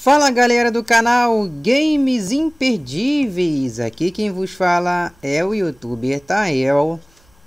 Fala galera do canal Games Imperdíveis, aqui quem vos fala é o youtuber Tael.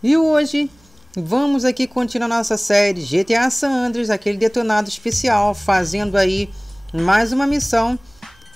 E hoje vamos aqui continuar nossa série GTA San Andreas, aquele detonado especial Fazendo aí mais uma missão.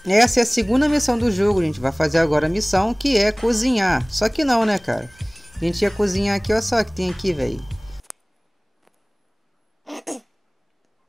Essa é a segunda missão do jogo, a gente vai fazer agora a missão que é cozinhar. Só que não né cara, a gente ia cozinhar aqui, olha só que tem aqui velho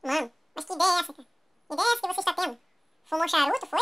Mano, mas que ideia é essa cara? Que ideia é essa que você está tendo? Fumou charuto, foi?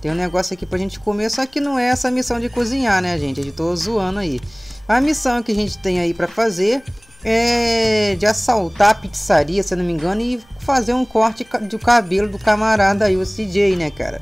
Tem um negócio aqui pra gente comer, só que não é essa missão de cozinhar, né, gente? Eu tô zoando aí. A missão que a gente tem aí pra fazer é de assaltar a pizzaria, se não me engano, e fazer um corte do cabelo do camarada aí, o CJ, né, cara?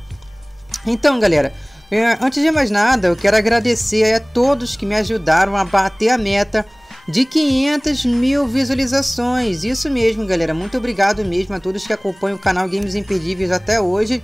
Então, galera, é, antes de mais nada, eu quero agradecer a todos que me ajudaram a bater a meta de 500 mil visualizações. Isso mesmo, galera. Muito obrigado mesmo a todos que acompanham o canal Games Imperdíveis até hoje.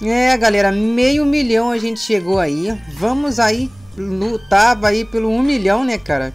É, galera, meio milhão a gente chegou aí. Vamos aí lutar aí pelo um milhão, né, cara?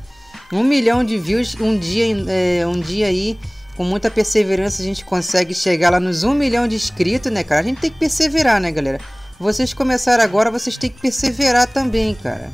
Um milhão de views um dia, é, um dia aí. Com muita perseverança a gente consegue chegar lá nos um milhão de inscritos, né, cara? A gente tem que perseverar, né, galera? Vocês começaram agora, vocês têm que perseverar também, cara.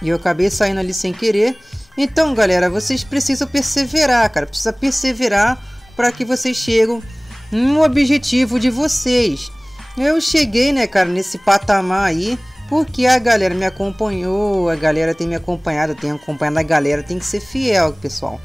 E eu acabei saindo ali sem querer. Então, galera, vocês precisam perseverar, cara. Precisa perseverar para que vocês cheguem no objetivo de vocês. Eu cheguei, né, cara, nesse patamar aí, porque a galera me acompanhou, a galera tem me acompanhado, tem acompanhado a galera, tem que ser fiel, pessoal.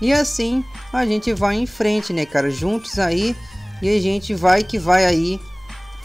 E assim a gente vai em frente, né, cara, juntos aí, e a gente vai que vai aí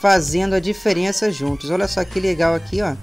fazendo a diferença juntos. Olha só que legal aqui, ó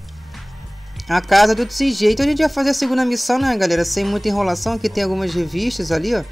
a casa do CJ. Então a gente vai fazer a segunda missão, né, galera? Sem muita enrolação. Aqui tem algumas revistas ali, ó.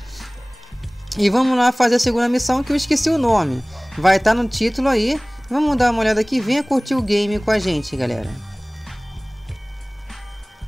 E vamos lá fazer a segunda missão que eu esqueci o nome. Vai estar tá no título aí. Vamos dar uma olhada aqui. Venha curtir o game com a gente, galera.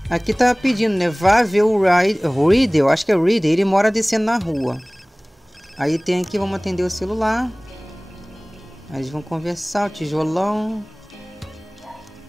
Aqui tá pedindo, né? Vá ver o Reader. Eu acho que é Reader. Ele mora descendo na rua. Aí tem aqui, vamos atender o celular. Aí eles vão conversar, o tijolão.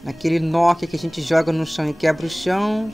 Aquele Nokia que a gente joga no chão e quebra o chão.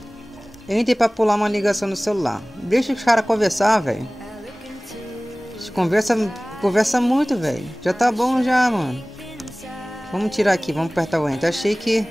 Entre para pular uma ligação no celular. Deixa os caras conversar, velho. Conversa, conversa muito, velho. Já tá bom já, mano. Vamos tirar aqui, vamos apertar o enter. Achei que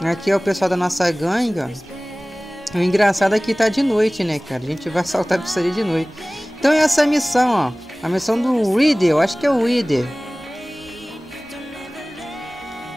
aqui é o pessoal da nossa gangue, ó. O engraçado é que tá de noite, né, cara? A gente vai saltar pra sair de noite. Então essa é a missão, ó. A missão do Reader, eu acho que é o Reader.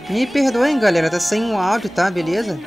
Me perdoem, galera, tá sem um áudio, tá? Beleza?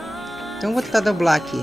Então vou tentar dublar aqui.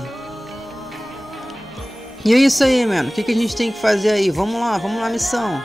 E é isso aí, mano. O que, que a gente tem que fazer aí? Vamos lá, vamos lá, missão.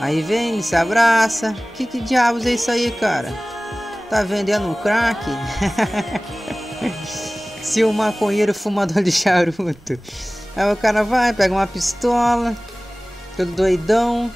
Aí vem, se abraça. Que, que diabos é isso aí, cara? Tá vendendo um crack? Se o maconheiro fumador de charuto. Aí o cara vai, pega uma pistola. Todo doidão.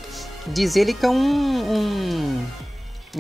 Diz ele que é um, um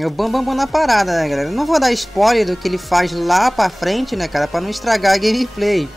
o Bam Bam na parada, né, galera? Eu não vou dar spoiler do que ele faz lá pra frente, né, cara? Pra não estragar a gameplay.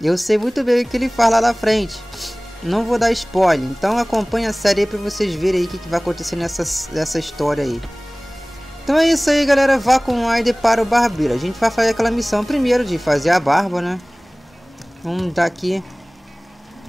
Eu sei muito bem o que ele faz lá na frente. Não vou dar spoiler. Então acompanhe a série aí pra vocês verem aí o que, que vai acontecer nessa, nessa história aí. Então é isso aí, galera. Vá com o Aider para o barbeiro. A gente vai fazer aquela missão primeiro de fazer a barba, né? Vamos dar aqui.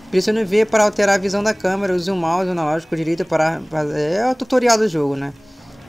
Pressione V para alterar a visão da câmera. Use o mouse analógico direito para... É o tutorial do jogo, né?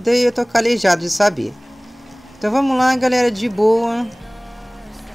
Daí eu tô calejado de saber. Então vamos lá, galera, de boa.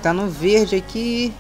Tá no verde aqui.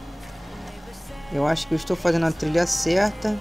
Eu acho que eu estou fazendo a trilha certa.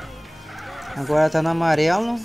Agora tá no amarelo.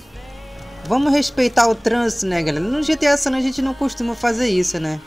Vamos respeitar o trânsito, né, galera? No GTA San a gente não costuma fazer isso, né?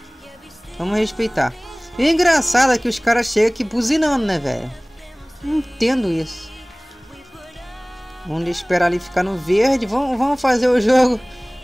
Vamos respeitar. E engraçado é que os caras chegam aqui buzinando, né, velho? Não entendo isso. Vamos esperar ali ficar no verde. Vamos, vamos fazer o jogo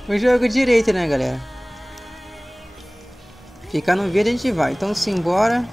o jogo direito, né, galera? Ficar no verde a gente vai. Então simbora.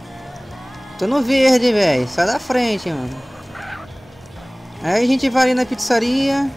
Tô no verde, velho. Sai da frente, mano. Aí a gente vai ali na pizzaria.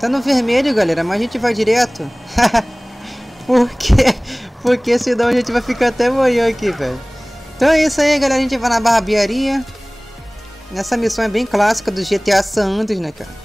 Tá no vermelho, galera. Mas a gente vai direto. Por quê? Porque senão a gente vai ficar até amanhã aqui, velho. Então é isso aí, galera. A gente vai na barbearia. Essa missão é bem clássica do GTA San Andreas, né, cara?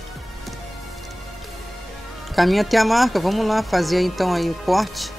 Caminho até a marca. Vamos lá fazer então aí o corte.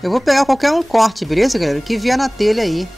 Eu vou pegar qualquer um corte, beleza, galera? O que vier na telha aí.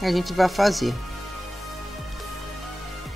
A gente vai fazer.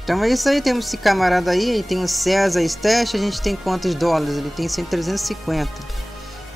Então é isso aí, temos esse camarada aí, aí tem o César Stash, a gente tem quantos dólares? Ele tem 350.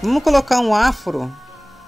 Vamos colocar um afro,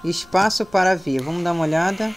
espaço para ver, vamos dar uma olhada.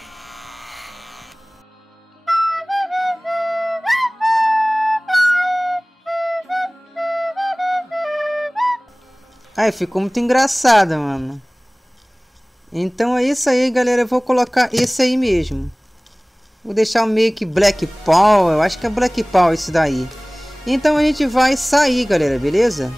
Ai, ficou muito engraçada, mano. Então é isso aí, galera. Eu vou colocar esse aí mesmo. Vou deixar o meio que Black Paul. Eu acho que é Black Paul esse daí. Então a gente vai sair, galera, beleza?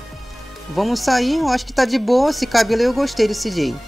Vamos sair. Eu acho que tá de boa. Esse cabelo eu gostei desse jeito.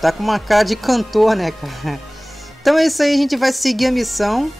Tá com uma cara de cantor, né, cara? Então é isso aí. A gente vai seguir a missão.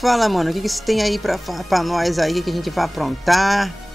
Fala, mano. O que, que tem aí pra, pra nós aí? O que, que a gente vai aprontar?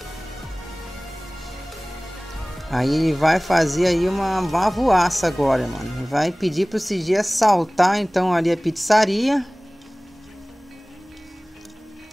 Aí ele vai fazer aí uma, uma voaça agora, mano. Vai pedir pro CG assaltar então ali a pizzaria.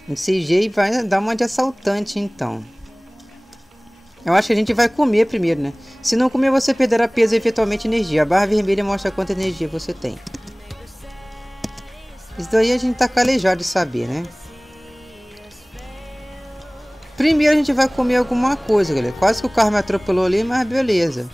O CG vai dar uma de assaltante então. Eu acho que a gente vai comer primeiro, né? Se não comer, você perderá peso e eventualmente energia. A barra vermelha mostra quanta energia você tem. Isso daí a gente tá calejado de saber, né? Primeiro a gente vai comer alguma coisa, galera. Quase que o carro me atropelou ali, mas beleza.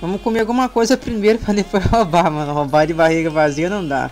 Vamos comer alguma coisa primeiro para depois roubar, mano. Roubar de barriga vazia não dá.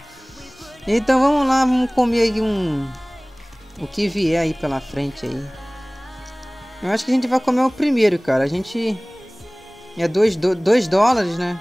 Então vamos lá, vamos comer aí um... O que vier aí pela frente aí. Eu acho que a gente vai comer o primeiro, cara. A gente... É 2 do... dois dólares, né?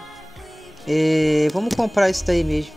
E... Vamos comprar isso daí mesmo.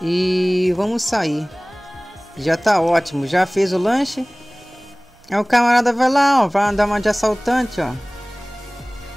E vamos sair. Já tá ótimo. Já fez o lanche. Aí o camarada vai lá, ó. Vai dar uma de assaltante, ó.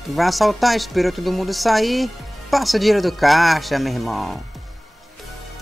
Vai assaltar, esperou todo mundo sair. Passa o dinheiro do caixa, meu irmão.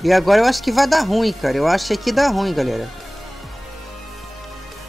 E agora eu acho que vai dar ruim, cara. Eu acho que dá ruim, galera.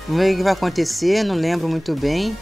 Vamos ver o que vai acontecer, não lembro muito bem.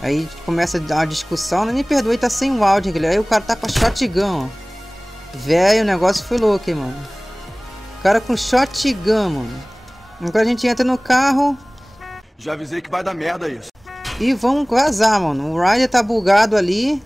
Aí começa a discussão. Não me perdoe, tá sem o áudio, galera. Aí o cara tá com a shotgun, ó. Velho, o negócio foi louco, hein, mano. Cara com shotgun, mano. Agora a gente entra no carro. Já avisei que vai dar merda isso. E vamos vazar, mano. O Ryder tá bugado ali.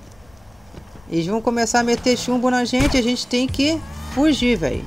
Eles vão começar a meter chumbo na gente. A gente tem que fugir, velho.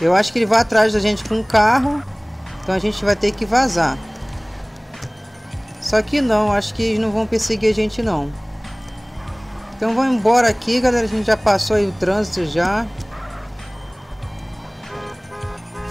Eu acho que ele vai atrás da gente com o carro. Então a gente vai ter que vazar. Só que não, acho que eles não vão perseguir a gente não. Então vamos embora aqui, galera. A gente já passou aí o trânsito já.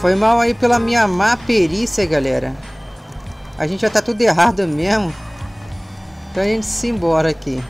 Foi mal aí pela minha má perícia, galera. A gente já tá tudo errado mesmo. Então a gente se embora aqui.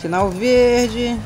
Sinal verde.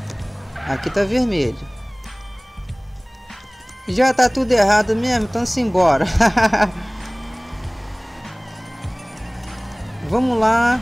Aqui tá vermelho. Já tá tudo errado mesmo, então se embora. Vamos lá.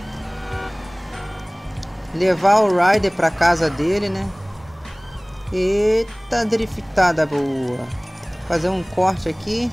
Levar o Rider pra casa dele, né? Eita, driftada boa fazer um corte aqui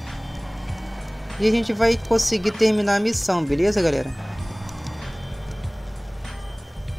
e a gente vai conseguir terminar a missão, beleza, galera?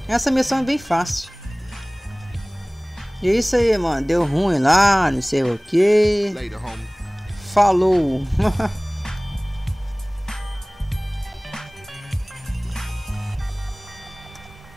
Essa missão é bem fácil. E é isso aí, mano. Deu ruim lá, não sei o que. Falou.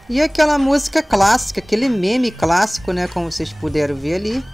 e aquela música clássica, aquele meme clássico, né? Como vocês puderam ver ali.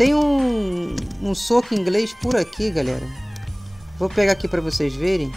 Tem um, um soco inglês por aqui, galera. Vou pegar aqui para vocês verem.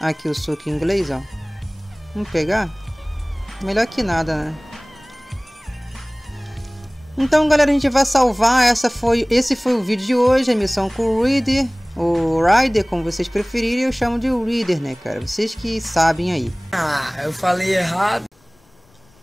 Aqui o soco inglês, ó. Vamos pegar? Melhor que nada, né? Então, galera, a gente vai salvar. Essa foi, esse foi o vídeo de hoje. A missão com o Reader. O Rider, como vocês preferirem. Eu chamo de Reader, né, cara? Vocês que sabem aí. Ah, eu falei errado.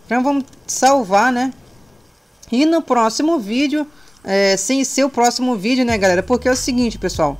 Então, vamos salvar, né? E no próximo vídeo, é, sem ser o próximo vídeo, né, galera? Porque é o seguinte, pessoal.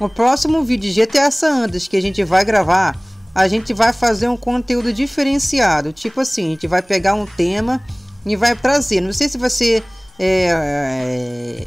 O próximo vídeo de GTA San Andreas que a gente vai gravar, a gente vai fazer um conteúdo diferenciado. Tipo assim, a gente vai pegar um tema e vai trazer. Não sei se vai ser... É, é,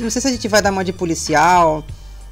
não sei se a gente vai dar uma de policial...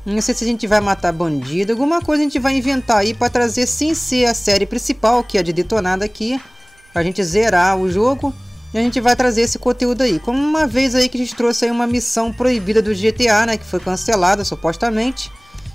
Não sei se a gente vai matar bandido, alguma coisa a gente vai inventar aí para trazer sem ser a série principal, que é de detonada aqui, pra gente zerar o jogo. E a gente vai trazer esse conteúdo aí. Como uma vez aí que a gente trouxe aí uma missão proibida do GTA, né? Que foi cancelada supostamente.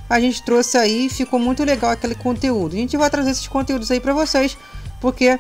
A gente trouxe aí e ficou muito legal aquele conteúdo. A gente vai trazer esses conteúdos aí pra vocês. Porque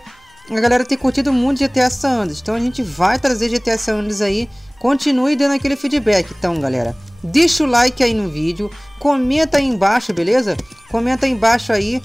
a galera tem curtido muito GTA San Andreas. Então a gente vai trazer GTA San Andreas aí. Continue dando aquele feedback. Então, galera, deixa o like aí no vídeo. Comenta aí embaixo, beleza? Comenta aí embaixo aí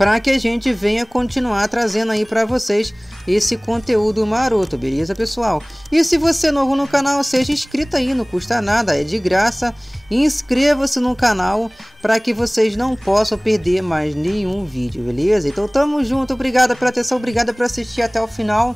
para que a gente venha continuar trazendo aí para vocês esse conteúdo maroto, beleza pessoal? E se você é novo no canal, seja inscrito aí, não custa nada, é de graça. Inscreva-se no canal para que vocês não possam perder mais nenhum vídeo, beleza? Então tamo junto, obrigado pela atenção, obrigado por assistir até o final.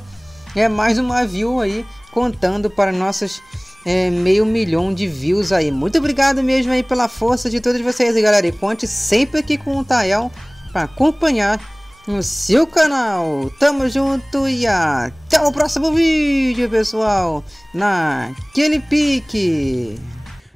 É mais uma view aí, contando para nossas é, meio milhão de views aí. Muito obrigado mesmo aí pela força de todos vocês, galera. E conte sempre aqui com o Tael para acompanhar no seu canal. Tamo junto e até o próximo vídeo, pessoal. Naquele pique.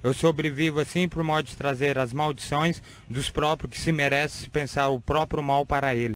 Eu sobrevivo assim por modo de trazer as maldições dos próprios que se merecem pensar o próprio mal para ele.